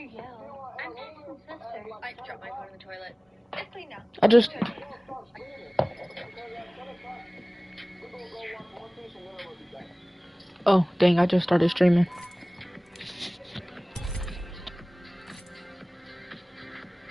you yell? I'm sister. I dropped my phone in the toilet. Clean now. I just. Oh, dang, I just started streaming.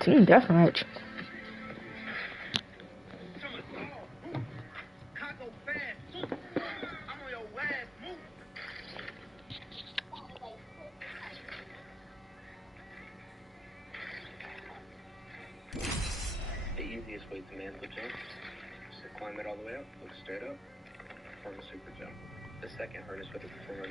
Team Deathmatch.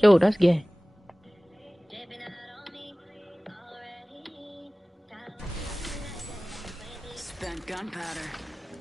Yo, that's gay. Spent gunpowder.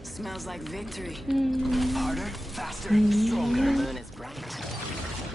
Smells like victory. Mm. Harder, faster, mm. stronger. The moon is bright.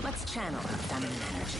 Let's channel our feminine energy.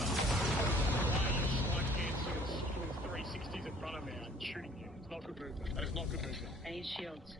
Doing 360s in front of me and shooting you. It's not good movement. That is not good movement. I need shields.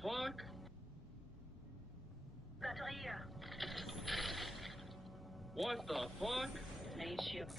Fuck. What the fuck? I need shields.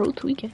Nah, bro, tweaking.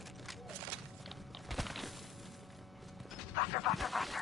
Faster, faster, faster.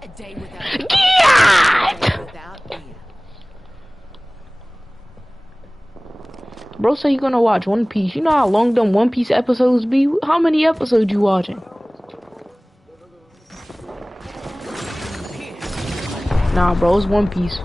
A day without. Yeah! without Ia. Bro say you gonna watch One Piece. You know how long them One Piece episodes be? How many episodes you watching? Nah, bro, it's One Piece.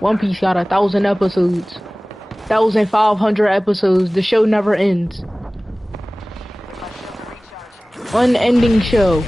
One Piece got a thousand episodes. Thousand five hundred episodes. The show never ends. Unending show.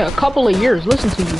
Yeah, a couple of years. Listen to you.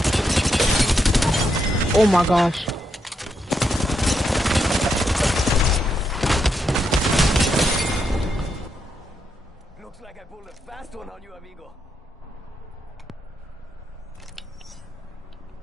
Oh my gosh. Looks like I pulled a fast one on you, amigo.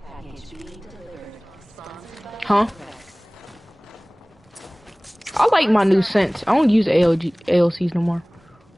Package being delivered. Sponsored by Huh? I like my new scents. I don't use ALG, ALCs no more.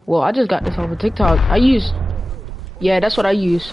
Well, I just got this off of TikTok. I use. Yeah, that's what I use.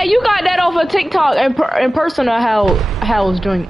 Yeah, you got that off of TikTok and per, in personal how Hal's drink.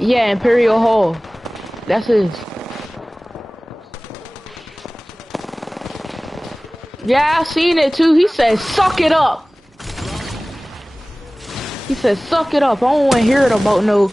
Yeah, Imperial Hal. That's his. Yeah, I seen it too. He said, "Suck it up." He said, "Suck it up." I don't want to hear it about no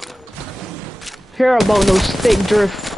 hear about no stick drift.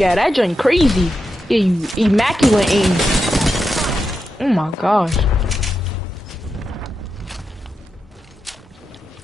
Yeah, that joint crazy. Yeah, you immaculate aim. Oh my gosh.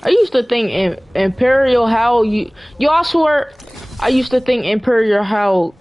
I used to think in Imperial Hal you y'all swear I used to think Imperial Hal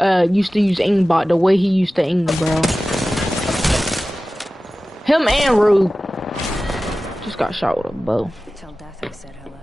uh used to use aimbot the way he used to aim, bro. Him and Rube just got shot with a bow. Tell Death I said hello.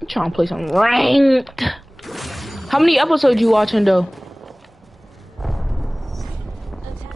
I'm trying to play some ranked. How many episodes you watching though?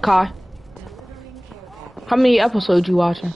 Kai. How many episodes you watching?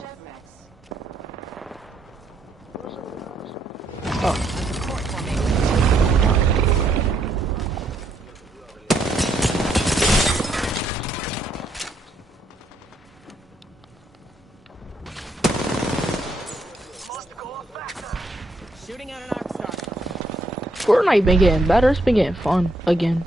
Fortnite been getting better. It's been getting fun again.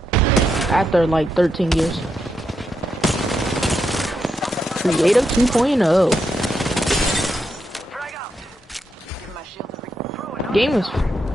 After like 13 years. Creative 2.0. Game is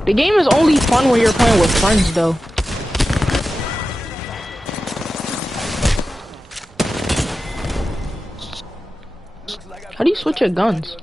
the game is only fun when you're playing with friends though. How do you switch your guns?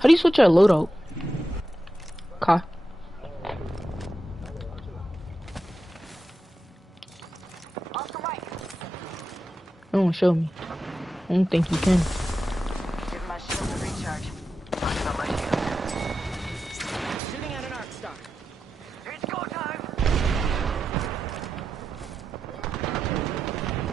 How do you switch your loadout? Car. Don't show me. I don't think you can. Give my shield a recharge. On my shield. Shooting at an arc star. It's go time.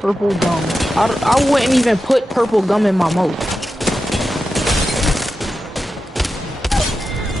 Purple gum. I, I wouldn't even put purple gum in my mouth.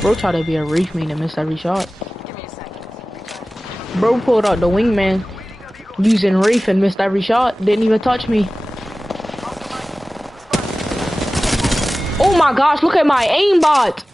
Bro tried to be a reach me and miss every shot. Give me a second. Bro pulled out the wingman using Wraith and missed every shot. Didn't even touch me. Oh my gosh, look at my aimbot.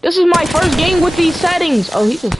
This is my first game with these settings. Oh, he just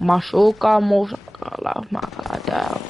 Mashoka Moshaka la Makada.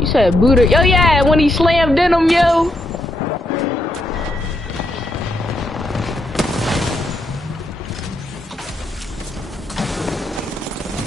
You said Buddha. Yo, yeah, when he slammed in him, yo.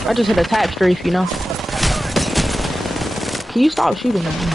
I just hit a tap strafe, you know. Can you stop shooting at me?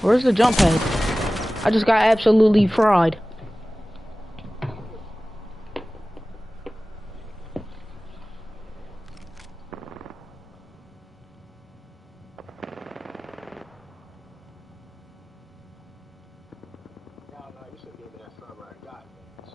Where's the jump pad? I just got absolutely fried.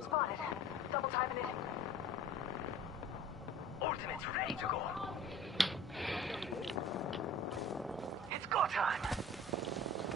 Spotted. Double timing it. Ultimate's ready to go. It's go time.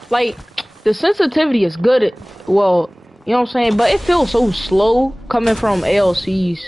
Like, the sensitivity is good. Well, you know what I'm saying? But it feels so slow coming from ALCs.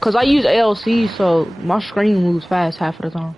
Cause I use ALCs, so my screen moves fast half of the time.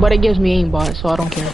But it gives me aimbot, so I don't care.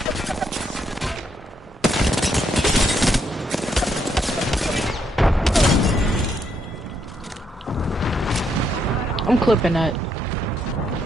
I'm clipping that.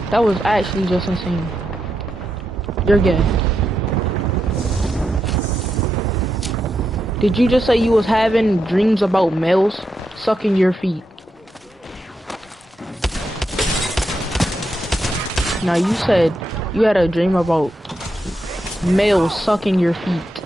That was actually just insane. You're good. Did you just say you was having dreams about males sucking your feet? Now you said you had a dream about males sucking your feet.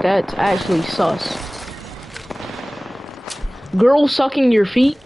That's actually sus. Girls sucking your feet?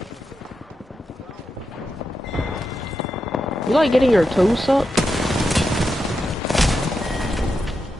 You like getting your toes sucked?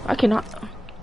I cannot.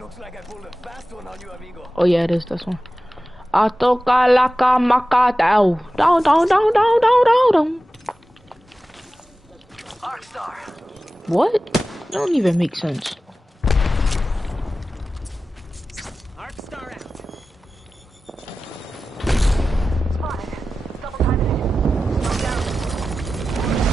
Looks like I pulled a fast one on you, amigo. Oh yeah, it is this one. Laka maka. Down, down, down, down, down, down, down. What? That don't even make sense.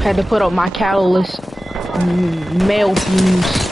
Had to put up my catalyst male fuse.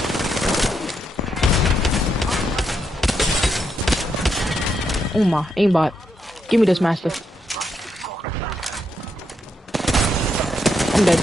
Oh my, aimbot. Give me this master. I'm dead.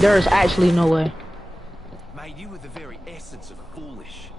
There is actually no way. Mate, you were the very essence of foolish.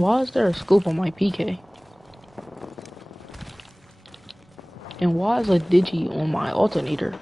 Why is there a scoop on my PK? And why is a digi on my alternator?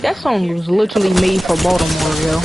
That song was literally made for Baltimore, yo.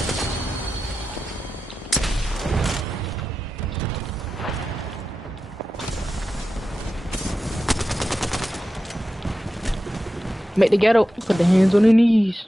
Make the ghetto. Put the hands on the knees.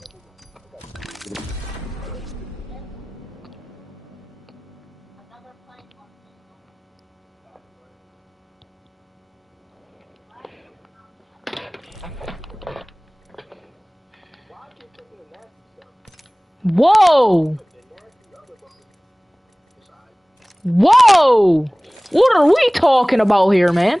Whoa! What are we talking about here, man?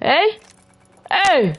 Hey? Hey!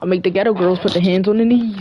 I make the ghetto girls put their hands on their knees.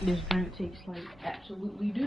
This drink tastes like absolutely doo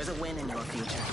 There's a win in your future.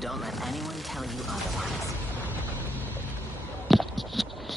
Don't let anyone tell you otherwise.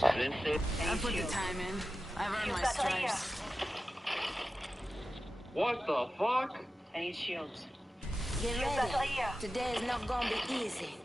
I put the time in. I've earned my stripes. What the fuck? I need shields. Get ready. Today is not gonna be easy.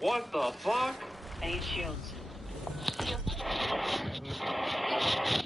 What the fuck? I need shields.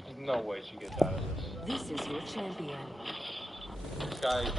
There's no way she gets out of this. This is your champion. This guy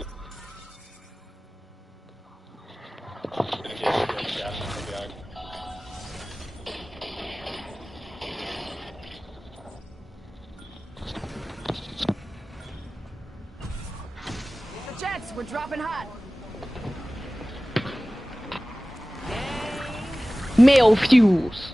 male fuels.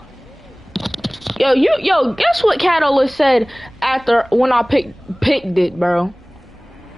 Yo, you yo, guess what Catalyst said after when I picked picked it, bro.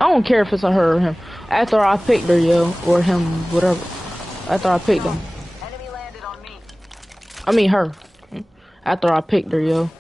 I don't care if it's a her or him. After I picked her, yo, or him, whatever. After I picked him. Enemy landed on me. I mean her. After I picked her, yo.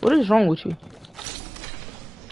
What is wrong with you?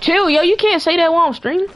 Chill, yo, you can't say that while I'm streaming.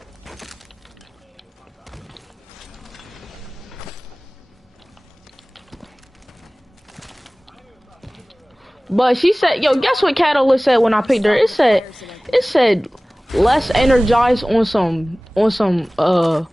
But she said, yo, guess what Catalyst said when I picked her? It said, it said less energized on some, on some, uh,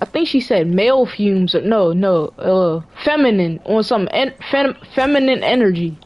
I think she said male fumes. No, no, uh, feminine on some en- fem- feminine energy.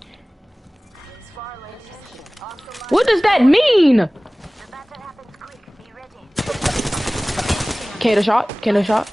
What does that mean? Hit a shot? Hit a shot?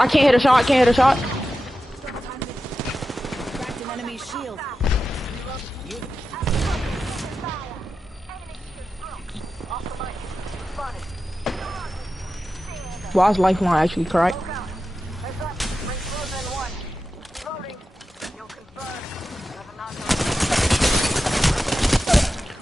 I can't hit a shot. Can't hit a shot. Why is lifeline actually correct?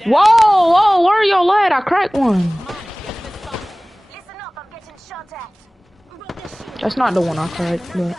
Whoa, whoa, where are y'all at? I cracked one. That's not the one I cracked, but.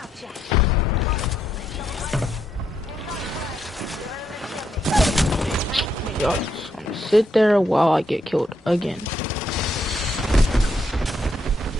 Y'all sit there while I get killed again.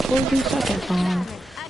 For the second time.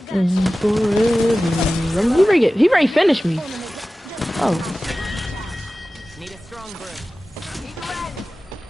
And forever. He ready, get- he ready finish me. Oh.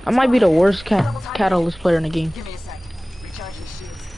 I might be the worst cat catalyst player in the game. Give me a sec. Recharging shields.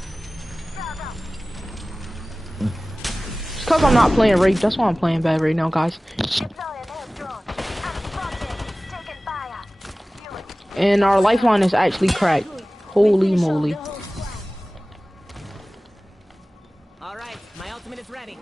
It's cause I'm not playing rape. That's why I'm playing bad right now, guys. And our lifeline is actually cracked. Holy moly. All right, my ultimate is ready.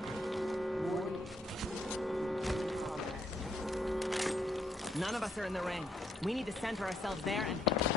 None of us are in the ring. We need to center ourselves there and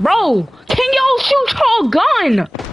Bro, can y'all shoot your gun?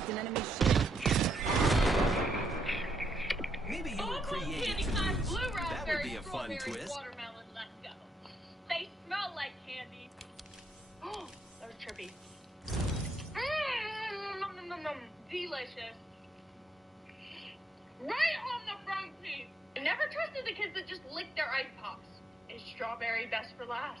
Strawberry best for last?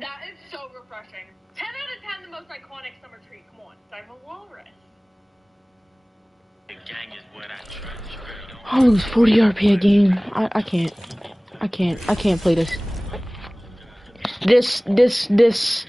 That is so refreshing. 10 out of 10, the most iconic summer treat. Come on, I'm a walrus. I lose 40 RP a game. I, I can't. I can't. I can't play this. This, this, this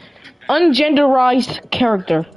ungenderized character.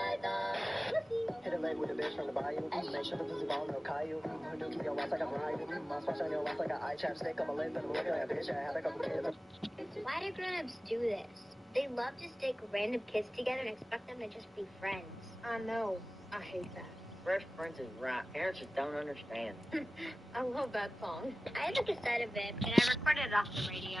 They love to stick random kids together and expect them to just be friends. I know. I hate that. Fresh Prince is right. Parents just don't understand. I love that song. I have a cassette of it, and I recorded it off the radio.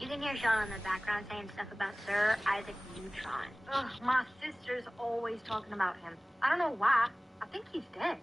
You can hear Sean in the background saying stuff about Sir Isaac Neutron. Ugh, my sister's always talking about him. I don't know why. I think he's dead.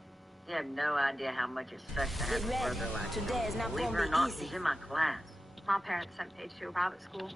You have no idea how much it sucks to have a Get ready. brother like Today you. is not Believe it gonna or be not, easy. he's in my class. My parents sent Paige to a private school.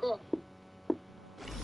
Cool.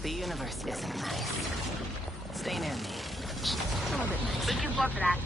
The universe isn't nice. Stay near me. I'm a bit nice. What'd you for for that?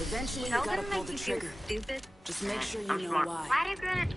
Eventually, you Tell gotta them pull make the trigger. stupid. Just make sure you I'm know smart. why. Why do grown-ups...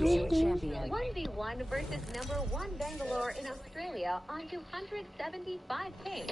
New champion. 1v1 versus number one Bangalore in Australia on 275k.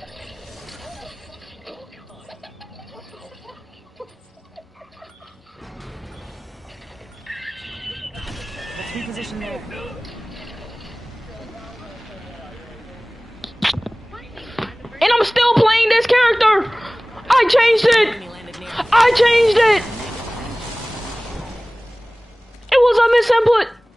Let's reposition there. And I'm still playing this character! I changed it! I changed it! It was a misinput!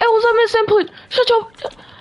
It was a misinput! Shut your...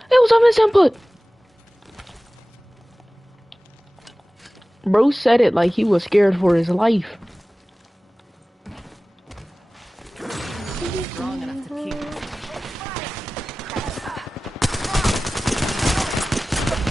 It was a misinput! Bro said it like he was scared for his life. Strong enough to keep.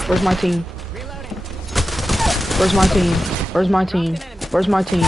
Where's my team? Where's my team? Where's my team? Where's my team?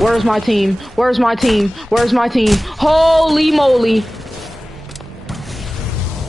Where's my team? Where's my team? Where's my team? Holy moly!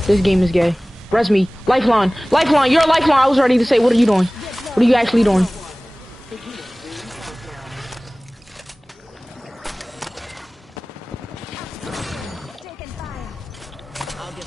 This game is gay. Res me. Lifeline. Lifeline. You're a lifeline. I was ready to say, what are you doing? What are you actually doing?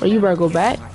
Are you better go back?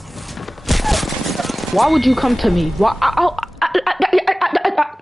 Why would you come to me? Why? I, I, I, I, I, I, I, I.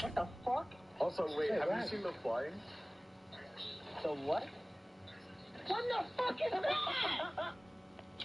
What the fuck? Also, wait, have you seen the flying? The what? What the fuck is that?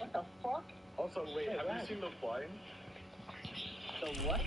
What the fuck? Also, wait, have you seen the flying? The what?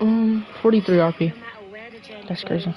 Um, 43 RP. No matter where the journey That's crazy.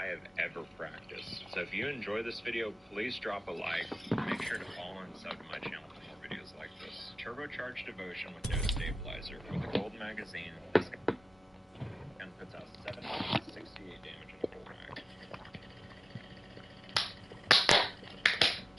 I have ever practiced. So if you enjoy this video, please drop a like. Make sure to follow and sub to my channel for more videos like this. Turbocharged Devotion with no stabilizer with a gold magazine. This gun puts out 768 damage in a gold mag.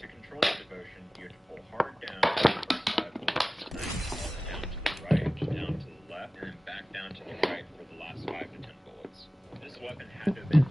To control the devotion, you have to pull hard down to the five bullets, down to the right, down to the left, and then back down to the right for the last five to ten bullets. This weapon had to have been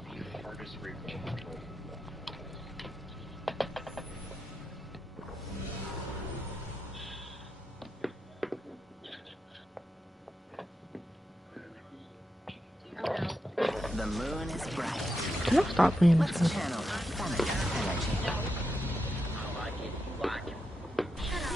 stop playing this? Let's channel feminine energy.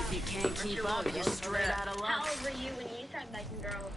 If you can't keep up, you're straight out of How old were you when you started liking girls?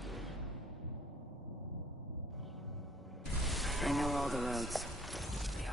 I know all the roads.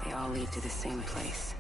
They all lead to the same place.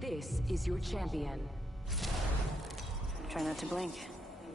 This is your champion. Try not to blink.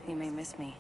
You may miss me.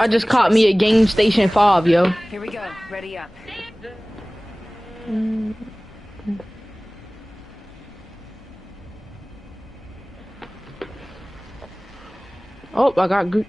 I just caught me at Game Station 5, yo. Here we go. Ready up. Oh, I got good.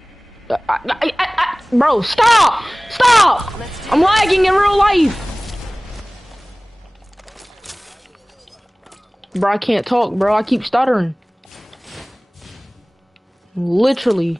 Uh, I, I, I, I, bro, stop! Stop! I'm lagging in real life. Bro, I can't talk, bro. I keep stuttering. Literally.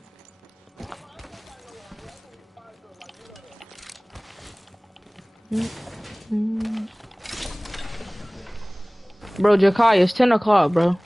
Bro, Jakai, it's 10 o'clock, bro.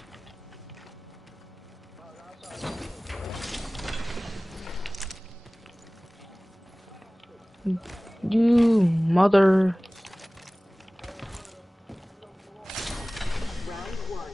You mother. Round one.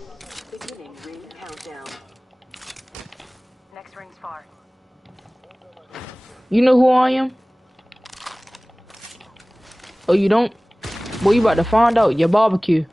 Beginning ring countdown. Next ring's far. You know who I am? Oh, you don't? Boy, you about to find out. Your barbecue.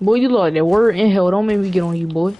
Boy, you look like that word in hell. Don't make me get on you, boy.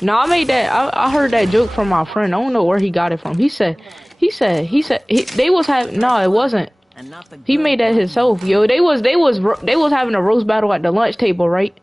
No, I made that. I, I heard that joke from my friend. I don't know where he got it from. He said, he said, he said, he, they was having. No, it wasn't. And not the He made that himself, yo. They was, they was, they was having a roast battle at the lunch table, right?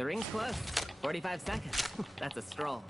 The ring's close. 45 seconds. That's a stroll.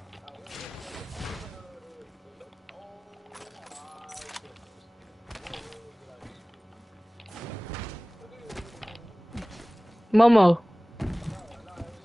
Momo,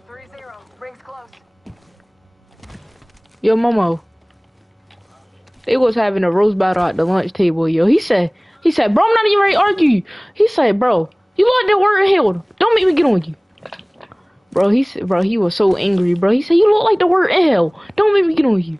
3-0. Ring's close. yo, Momo. They was having a roast battle at the lunch table, yo. He said, he said, bro, I'm not even ready to argue. He said, bro, you look like that word held. Don't make me get on with you. Bro, he said, bro, he was so angry, bro. He said, you look like the word in hell. Don't make me get on you.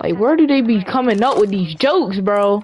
Like, where do they be coming up with these jokes, bro?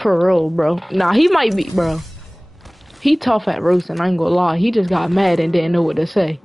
For real, bro. Nah, he might be, bro. He tough at roasting, I ain't gonna lie. He just got mad and didn't know what to say.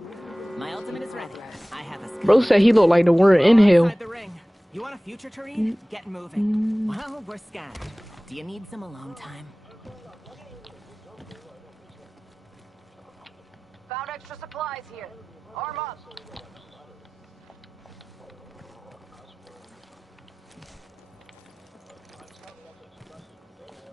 My ultimate is ready. I have a Bro said he looked like the word in hell. The ring. You want a future tureen? Get moving. Well, we're scattered. Do you need some alone time? Found extra supplies here. Arm up.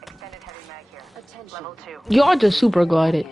Extended heavy mag here. Attention. Level two. Y'all just super glided.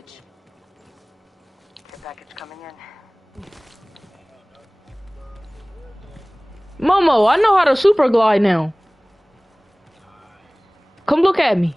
I know how to super glide now. Come look at me.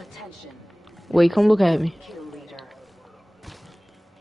Attention. Wait, come look at me.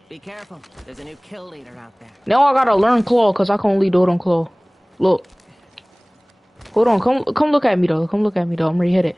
Be careful. There's a new kill leader out there. Now I gotta learn claw because I can only do it on claw. Look. Hold on, come come look at me though. Come look at me though. I'm ready to hit it.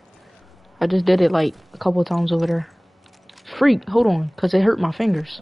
I just did it like a couple times over there. Freak, hold on, cause it hurt my fingers.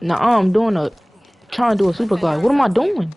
Nah, I'm doing a trying to do a super glide. What am I doing?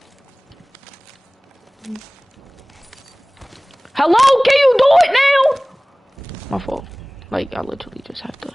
Hello, can you do it now? My fault. Like I literally just have to.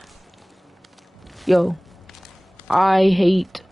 Yo, I hate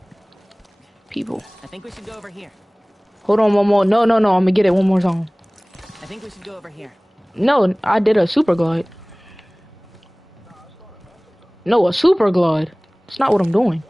people. I think we should go over here. Hold on one more. No, no, no. I'm gonna get it one more time. I think we should go over here. No, I did a super glide. No, a super glide. It's not what I'm doing.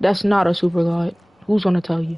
That's not a super glide. Who's gonna tell you?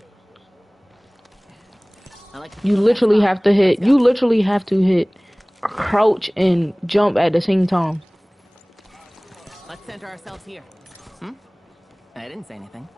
Like You literally have to hit. You literally have to hit crouch and jump at the same time. Let's center ourselves here. Hmm? I didn't say anything.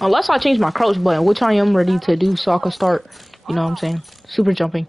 Unless I change my crouch button, which I am ready to do so I can start, you know what I'm saying? Super jumping.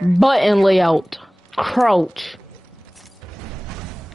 Button layout. Crouch.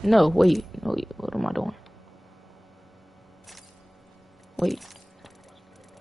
No, wait. Wait, what am I doing? Wait.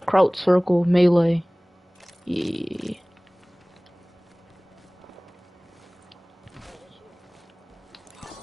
Crouch, circle, melee. Yeah.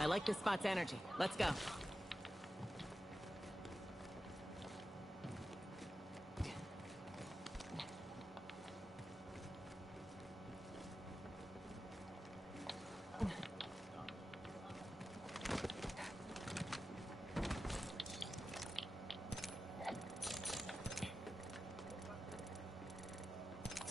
I like this spot's energy. Let's go.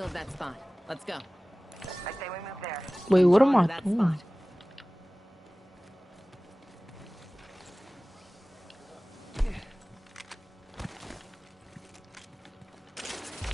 I like the feel of that spot. Let's go. I say we move there. Wait, what am I to that doing?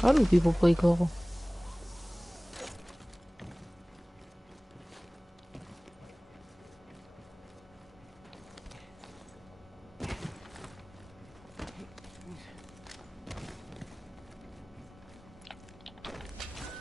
How do people play Call?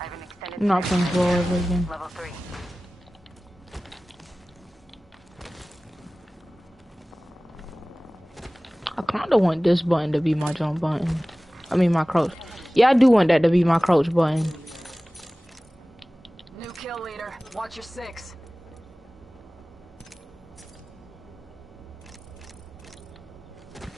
I have an extended I'm not playing Call ever again. level three. I kinda want this button to be my jump button. I mean my crouch. Yeah, I do want that to be my crouch button. New kill leader. Watch your six.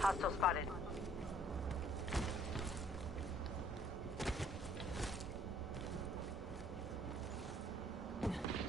Hostile spotted.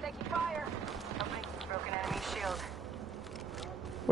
Taking fire. Opening. Broken enemy shield. Where they at? Giving it a chimney. Broken enemy shield. Reloading. Need to recharge my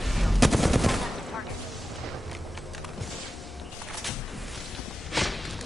shield. Target.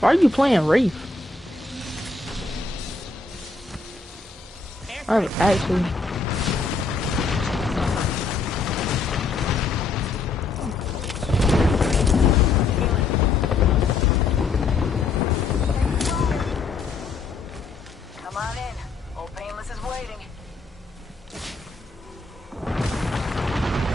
Why are you playing Wraith? Actually.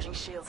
Recharging shield.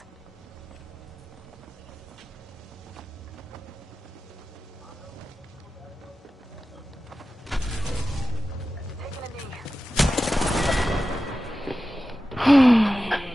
Taking a knee.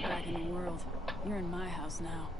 You're back in the world. You're in my house now.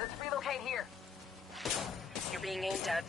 Let's relocate here. You're being aimed at.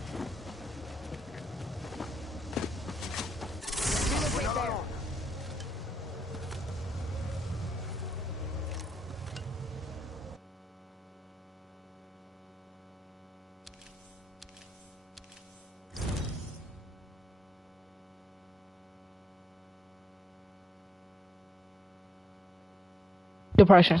Depression.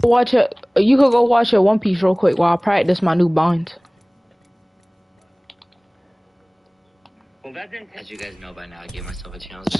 Watch it. You could go watch a One Piece real quick while I practice my new binds. As you guys know by now, I gave myself a challenge.